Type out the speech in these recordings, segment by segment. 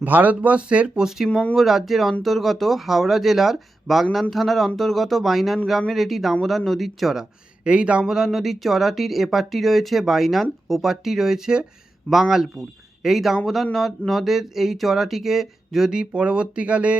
ভারতবর্ষের পশ্চিমবঙ্গ রাজ্যের অন্তর্গত হাওড়া জেলার বাগনান থানার অন্তর্গত বাইনান গ্রামের এটি দামোদর নদীর চড়া। এই দামোদর নদীর চড়াটির এপারটি রয়েছে বাইনান ওপারটি রয়েছে বাঙালপুর। এই দামোদর নদ নদের এই চড়াটিকে যদি পরবর্তীকালে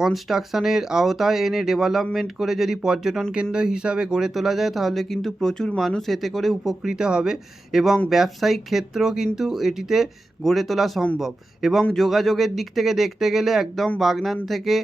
কনস্ট্রাকশনের আওতায় এনে ডেভেলপমেন্ট করে যদি পর্যটন কেন্দ্র হিসাবে গড়ে তোলা যায়, তাহলে কিন্তু প্রচুর মানুষ এতে করে উপকৃত হবে এবং ব্যবসায়িক ক্ষেত্রেও কিন্তু এটিতে গড়ে তোলা সম্ভব। এবং যোগাযোগের দিক থেকে দেখতে গেলে একদম বাগনান থেকে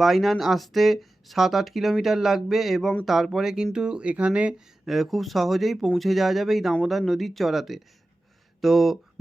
বাইনান আসতে সাত আট কিলোমিটার লাগবে এবং তারপরে কিন্তু এখানে খুব সহজেই পৌঁছে যাওয়া যাবে এই দামোদর নদীর চড়াতে। তো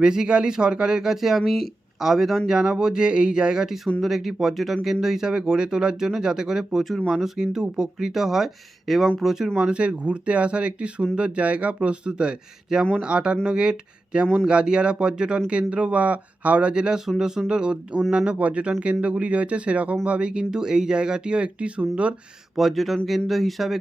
বেসিক্যালি সরকারের কাছে আমি আবেদন জানাব যে এই জায়গাটি সুন্দর একটি পর্যটন কেন্দ্র হিসাবে গড়ে তোলার জন্য যাতে করে প্রচুর মানুষ কিন্তু উপকৃত হয় এবং প্রচুর মানুষের ঘুরতে আসার একটি সুন্দর জায়গা প্রস্তুত হয়। যেমন আটান্ন গেট, যেমন গাদিয়ারা পর্যটন কেন্দ্র বা হাওড়া জেলার সুন্দর সুন্দর অন্যান্য পর্যটন কেন্দ্রগুলি রয়েছে, সেরকমভাবেই কিন্তু এই জায়গাটিও একটি সুন্দর পর্যটন কেন্দ্র হিসাবে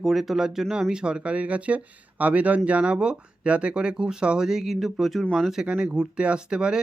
গড়ে তোলার জন্য আমি সরকারের কাছে আবেদন জানাব। যাতে করে খুব সহজেই কিন্তু প্রচুর মানুষ এখানে ঘুরতে আসতে পারে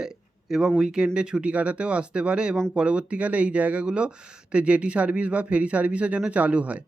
এবং উইকেন্ডে ছুটি কাটাতেও আসতে পারে এবং পরবর্তীকালে এই জায়গাগুলোতে জেটি সার্ভিস বা ফেরি সার্ভিসও যেন চালু হয়।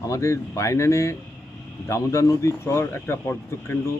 আমাদের বাইনানে দামোদর নদীর চর একটা পর্যটক কেন্দ্র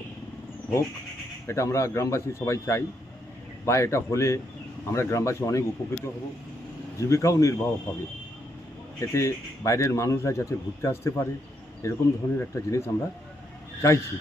হোক, এটা আমরা গ্রামবাসী সবাই চাই, বা এটা হলে আমরা গ্রামবাসী অনেক উপকৃত হব, জীবিকাও নির্বাহ হবে। এতে বাইরের মানুষরা যাতে ঘুরতে আসতে পারে, এরকম ধরনের একটা জিনিস আমরা চাইছি।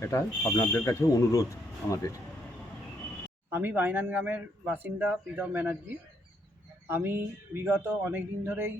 এটা আপনাদের কাছে অনুরোধ আমাদের। আমি বাইনান গ্রামের বাসিন্দা প্রীতম ব্যানার্জি। আমি বিগত অনেক দিন ধরেই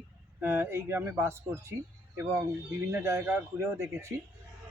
এই গ্রামে বাস করছি এবং বিভিন্ন জায়গা ঘুরেও দেখেছি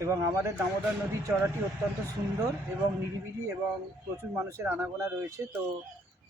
এবং আমাদের দামোদর নদীর চড়াটি অত্যন্ত সুন্দর এবং নিরিবিলি এবং প্রচুর মানুষের আনাগোনা রয়েছে। তো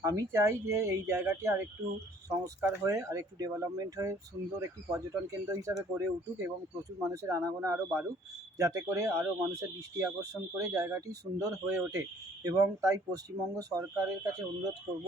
আমি চাই যে এই জায়গাটি আর একটু সংস্কার হয়ে, আর একটু ডেভেলপমেন্ট হয়ে সুন্দর একটি পর্যটন কেন্দ্র হিসাবে গড়ে উঠুক এবং প্রচুর মানুষের আনাগোনা আরও বাড়ুক, যাতে করে আরও মানুষের দৃষ্টি আকর্ষণ করে জায়গাটি সুন্দর হয়ে ওঠে। এবং তাই পশ্চিমবঙ্গ সরকারের কাছে অনুরোধ করব,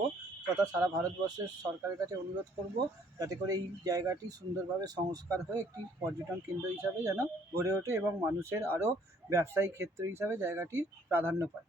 তথা সারা ভারতবর্ষের সরকারের কাছে অনুরোধ করব, যাতে করে এই জায়গাটি সুন্দরভাবে সংস্কার হয়ে একটি পর্যটন কেন্দ্র হিসাবে যেন গড়ে ওঠে এবং মানুষের আরও ব্যবসায়িক ক্ষেত্র হিসাবে জায়গাটি প্রাধান্য পায়।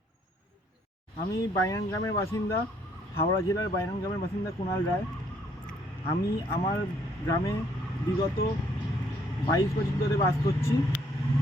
আমি বাইনান গ্রামের বাসিন্দা। হাওড়া জেলার বাইনান গ্রামের বাসিন্দা কুণাল রায়। আমি আমার গ্রামে বিগত বাইশ বছর ধরে বাস করছি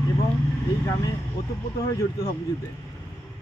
এবং এই গ্রামে ওতপ্রোতভাবে জড়িত সব কিছুতে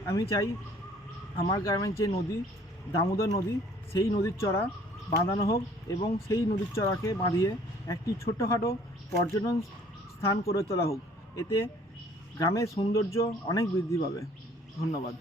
আমি চাই আমার গ্রামের যে নদী, দামোদর নদী, সেই নদীর চড়া বাঁধানো হোক এবং সেই নদীর চড়াকে বাঁধিয়ে একটি ছোট্টখাটো পর্যটন স্থান করে তোলা হোক। এতে গ্রামের সৌন্দর্য অনেক বৃদ্ধি পাবে। ধন্যবাদ।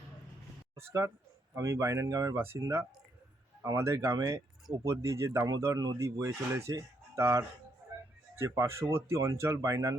নমস্কার। আমি বাইনান গ্রামের বাসিন্দা। আমাদের গ্রামে উপর দিয়ে যে দামোদর নদী বয়ে চলেছে, তার যে পার্শ্ববর্তী অঞ্চল বাইনান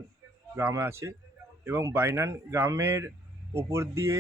গ্রামে আছে এবং বাইনান গ্রামের উপর দিয়ে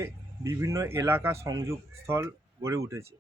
বিভিন্ন এলাকা সংযোগস্থল গড়ে উঠেছে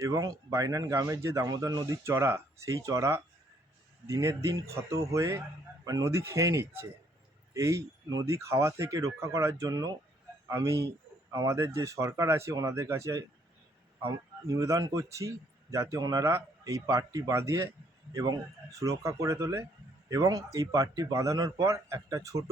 এবং বাইনান গ্রামের যে দামোদর নদীর চড়া, সেই চড়া দিনের দিন ক্ষত হয়ে নদী খেয়ে নিচ্ছে। এই নদী খাওয়া থেকে রক্ষা করার জন্য আমি আমাদের যে সরকার আছে ওনাদের কাছে নিবেদন করছি যাতে ওনারা এই পাটটি বাঁধিয়ে এবং সুরক্ষা করে তোলে এবং এই পাটটি বাঁধানোর পর একটা ছোট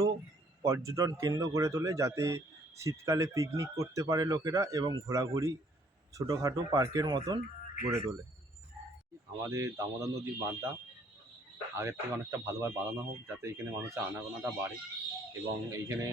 পর্যটন কেন্দ্র গড়ে তোলে যাতে শীতকালে পিকনিক করতে পারে লোকেরা এবং ঘোরাঘুরি ছোটোখাটো পার্কের মতন গড়ে তোলে। আমাদের দামোদর নদীর বাঁধটা আগের থেকে অনেকটা ভালোভাবে বাঁধানো হোক, যাতে এখানে মানুষের আনাগোনাটা বাড়ে। এবং এইখানে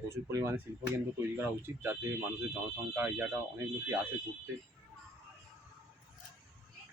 প্রচুর পরিমাণে শিল্পকেন্দ্র তৈরি করা উচিত যাতে মানুষের জনসংখ্যা এই জায়গাটা অনেক লোকই আসে ঘুরতে।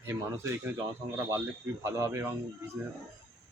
এই মানুষের এখানে জনসংখ্যাটা বাড়লে খুবই ভালো হবে এবং বিজনেস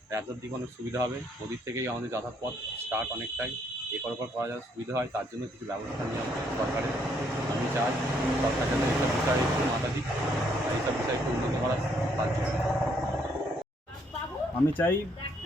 ব্যবসার দিকে অনেক সুবিধা হবে। নদীর থেকেই আমাদের যাতায়াত পথ স্টার্ট অনেকটাই। এপার ওপার করা যাওয়ার সুবিধা হয়, তার জন্য কিছু ব্যবস্থা নেওয়া উচিত সরকারের। আমি চাই সরকার যাতে এইসব বিষয়ে একটু মাথা দিক এইসব বিষয়ে একটু উন্নত করার সাহায্য। আমি চাই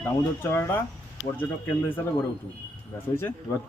দামোদর চড়াটা পর্যটক কেন্দ্র হিসাবে গড়ে উঠুক। ব্যাস হয়েছে। এবার